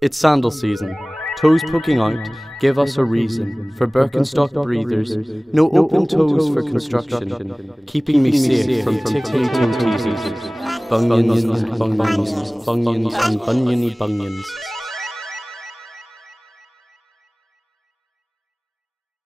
It's sandal season. Toes poking out, give us a reason. For Birkenstock breathers, no open toes for construction, keeping me safe from tickly toe teasers. Bunions and bunions, bunions and buniony bunions.